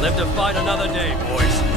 Live to fight another day, boys.